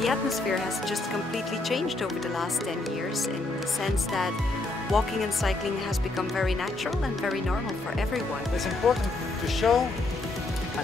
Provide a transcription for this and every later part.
The atmosphere has just completely changed over the last 10 years in the sense that walking and cycling has become very natural and very normal for everyone. It's important to show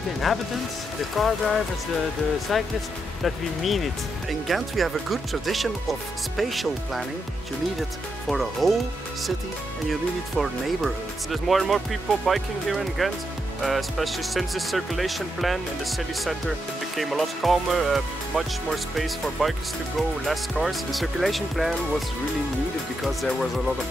the inhabitants, the car drivers, the, the cyclists, that we mean it. In Ghent we have a good tradition of spatial planning. You need it for the whole city and you need it for neighborhoods. There's more and more people biking here in Ghent. Uh, especially since the circulation plan in the city center it became a lot calmer, uh, much more space for bikers to go, less cars. The circulation plan was really needed because there was a lot of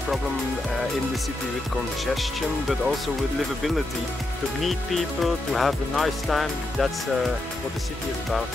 problem uh, in the city with congestion but also with livability. To meet people, to have a nice time, that's uh, what the city is about.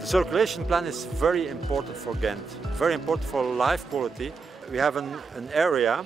The circulation plan is very important for Ghent, very important for life quality. We have an, an area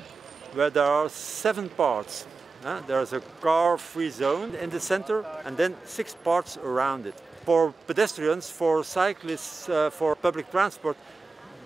where there are seven parts. Uh, there's a car-free zone in the center and then six parts around it. For pedestrians, for cyclists, uh, for public transport,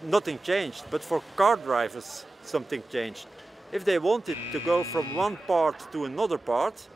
nothing changed. But for car drivers, something changed. If they wanted to go from one part to another part,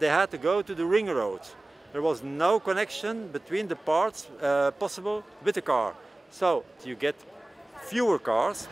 they had to go to the ring road. There was no connection between the parts uh, possible with the car. So you get fewer cars.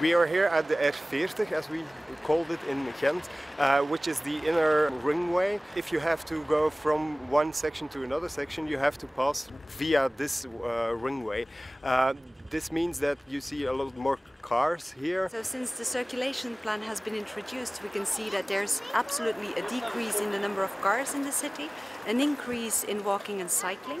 We are here at the R40, as we called it in Ghent, uh, which is the inner ringway. If you have to go from one section to another section, you have to pass via this uh, ringway. Uh, this means that you see a lot more cars here. So since the circulation plan has been introduced, we can see that there's absolutely a decrease in the number of cars in the city, an increase in walking and cycling.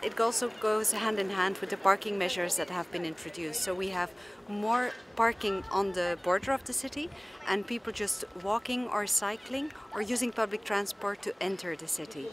It also goes hand in hand with the parking measures that have been introduced. So we have more parking on the border of the city and people just walking or cycling or using public transport to enter the city.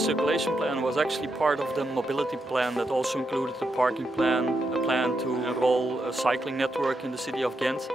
Circulation plan was actually part of the mobility plan that also included the parking plan, a plan to enroll a cycling network in the city of Ghent.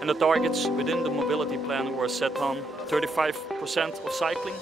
And the targets within the mobility plan were set on 35% of cycling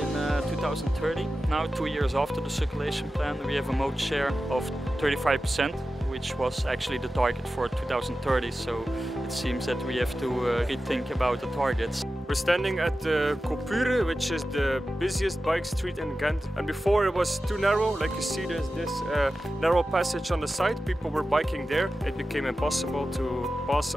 in uh, 2030. Now, two years after the circulation plan, we have a mode share of 35%, which was actually the target for 2030. So it seems that we have to uh, rethink about the targets. We're standing at the Coupure, which is the busiest bike street in Ghent. And before it was too narrow, like you see there's this uh, narrow passage on the side. People were biking there. It became impossible to pass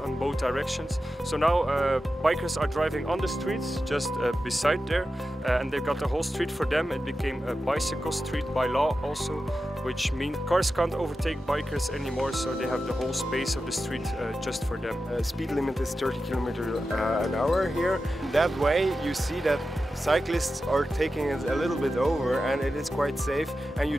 on both directions. So now uh, bikers are driving on the streets, just uh, beside there. Uh, and they've got the whole street for them. It became a bicycle street by law also, which means cars can't overtake bikers anymore. So they have the whole space of the street uh, just for them. Uh, speed limit is 30 kilometers an hour here. That way you see that cyclists are taking it a little bit over and it is quite safe and you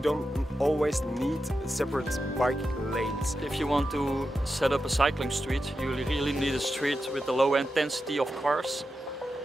don't always need separate bike lanes. If you want to set up a cycling street, you really need a street with a low intensity of cars.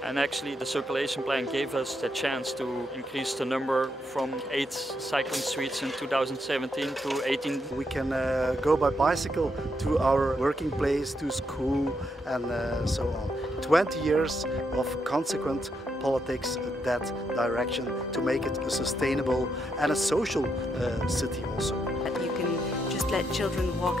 And actually the circulation plan gave us the chance to increase the number from 8 cycling streets in 2017 to 18. We can uh, go by bicycle to our working place, to school and uh, so on. 20 years of consequent politics that direction to make it a sustainable and a social uh, city also. That you can just let children walk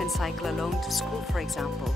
and cycle alone to school, for example.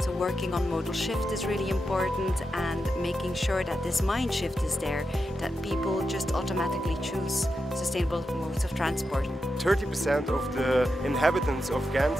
So working on modal shift is really important and making sure that this mind shift is there, that people just automatically choose sustainable modes of transport. 30% of the inhabitants of Ghent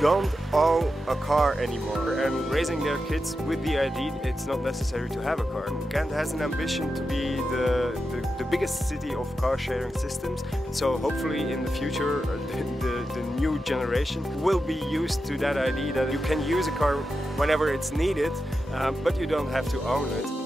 don't own a car anymore and raising their kids with the idea it's not necessary to have a car. Ghent has an ambition to be the, the, the biggest city of car sharing systems so hopefully in the future uh, the, the, the, new generation will be used to that idea that you can use a car whenever it's needed uh, but you don't have to own it.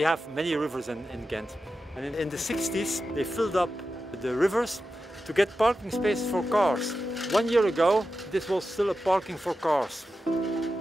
We have many rivers in, in Ghent. And in, in, the 60s, they filled up the rivers to get parking spaces for cars. One year ago, this was still a parking for cars.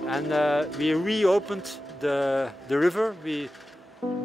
And uh, we reopened the, the river. We,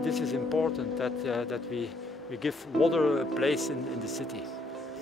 this is important that, uh, that we, we give water a place in, in the city.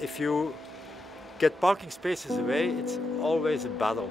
If you get parking spaces away, it's always a battle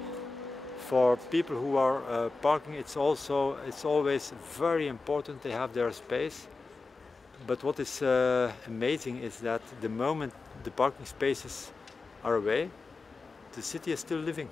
for people who are uh, parking, it's also it's always very important they have their space. But what is uh, amazing is that the moment the parking spaces are away, the city is still living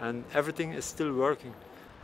and everything is still working.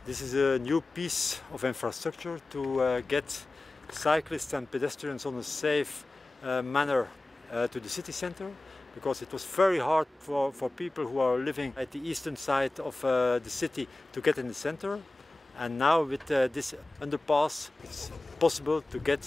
This is a new piece of infrastructure to uh, get cyclists and pedestrians on a safe uh, manner uh, to the city center because it was very hard for, for people who are living at the eastern side of uh, the city to get in the center and now with uh, this underpass it's possible to get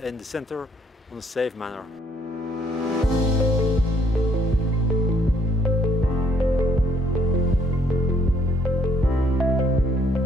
in the center on a safe manner.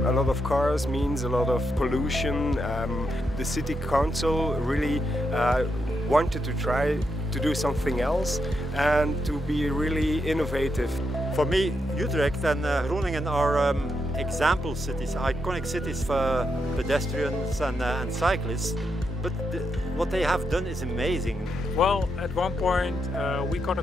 A lot of cars means a lot of pollution. Um, the city council really uh, wanted to try to do something else and to be really innovative. For me, Utrecht and uh, Groningen are um, example cities, iconic cities for pedestrians and, uh, and cyclists. But the, what they have done is amazing. Well, at one point uh, we got a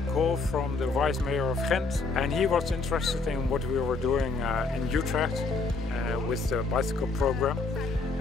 call from the vice mayor of Ghent, and he was interested in what we were doing uh, in Utrecht uh, with the bicycle program.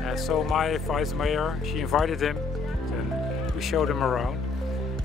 Uh, so my vice mayor, she invited him, and we showed him around,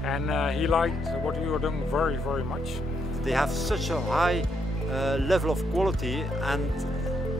and uh, he liked what we were doing very, very much. They have such a high uh, level of quality, and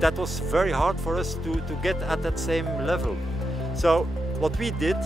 that was very hard for us to, to get at that same level. So what we did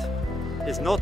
is not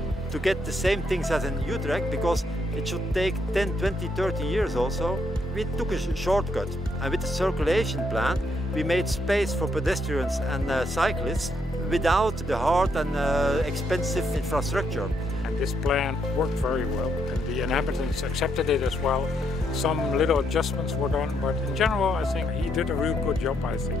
to get the same things as in Utrecht because it should take 10, 20, 30 years also. We took a sh shortcut and with the circulation plan we made space for pedestrians and uh, cyclists without the hard and uh, expensive infrastructure. And this plan worked very well and the inhabitants accepted it as well. Some little adjustments were done but in general I think he did a real good job I think.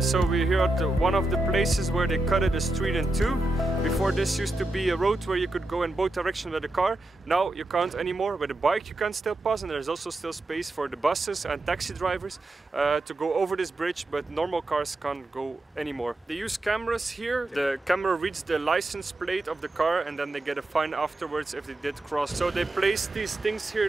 So here at one of the places where they cut the street in two. Before this used to be a road where you could go in both directions with a car. Now you can't anymore. With a bike you can still pass and there's also still space for the buses and taxi drivers uh, to go over this bridge but normal cars can't go anymore. They use cameras here. The camera reads the license plate of the car and then they get a fine afterwards if they did cross. So they place these things here,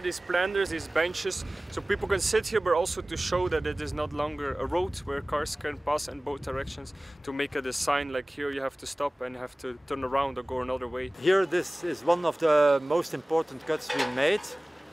these planters, these benches so people can sit here but also to show that it is not longer a road where cars can pass in both directions to make it a sign like here you have to stop and have to turn around or go another way. Here this is one of the most important cuts we made.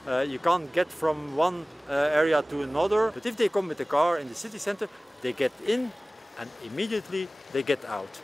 Uh, you can't get from one uh, area to another, but if they come with a car in the city center, they get in and immediately they get out.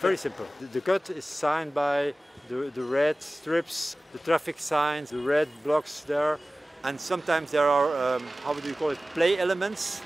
Very simple. The, the cut is signed by the, the red strips, the traffic signs, the red blocks there, and sometimes there are, um, how do you call it, play elements.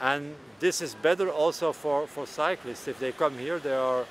And this is better also for, for cyclists. If they come here, there are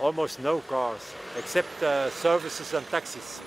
almost no cars, except uh, services and taxis.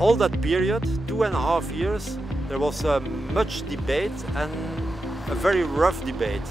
All that period, two and a half years, there was uh, much debate and a very rough debate.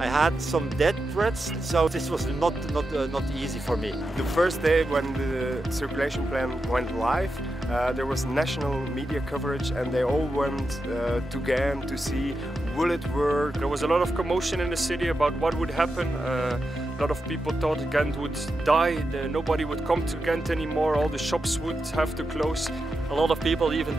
I had some death threats, so this was not not uh, not easy for me. The first day when the circulation plan went live, uh, there was national media coverage and they all went uh, to Ghent to see will it work. There was a lot of commotion in the city about what would happen. Uh, a lot of people thought Ghent would die, nobody would come to Ghent anymore, all the shops would have to close. A lot of people, even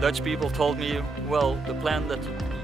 Dutch people, told me, well, the plan that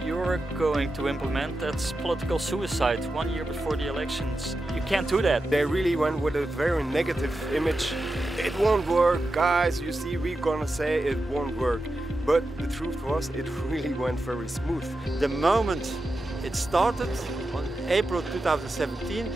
you're going to implement, that's political suicide one year before the elections. You can't do that. They really went with a very negative image. It won't work, guys, you see, we're gonna say it won't work. But the truth was, it really went very smooth. The moment it started, on April 2017,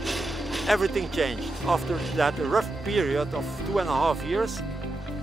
everything changed. After that rough period of two and a half years,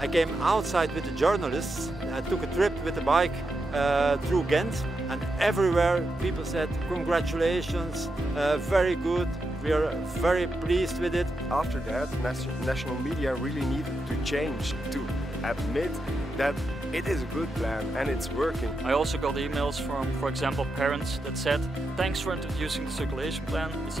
I came outside with the journalists. I took a trip with the bike uh, through Ghent and everywhere people said congratulations, uh, very good, we are very pleased with it. After that, national media really needed to change to admit that it is a good plan and it's working. I also got emails from, for example, parents that said, thanks for introducing the circulation plan. It's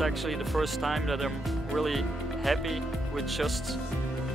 actually the first time that I'm really happy with just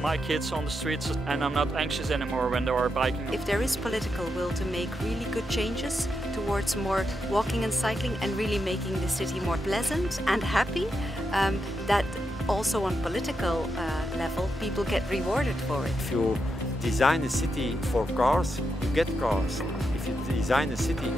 my kids on the streets and I'm not anxious anymore when they are biking. If there is political will to make really good changes towards more walking and cycling and really making the city more pleasant and happy, um, that also on political uh, level people get rewarded for it. If you design a city for cars, you get cars. If you design a city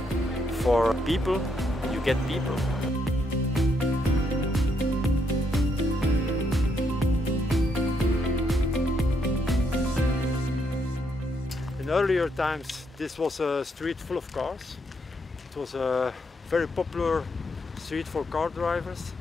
for people, you get people. Earlier times, this was a street full of cars. It was a very popular street for car drivers.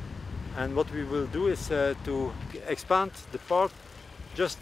And what we will do is uh, to expand the park just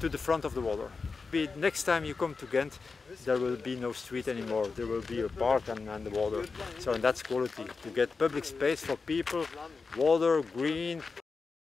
to the front of the water. Be next time you come to Ghent, there will be no street anymore. There will be a park and, and the water. So and that's quality, to get public space for people, water, green,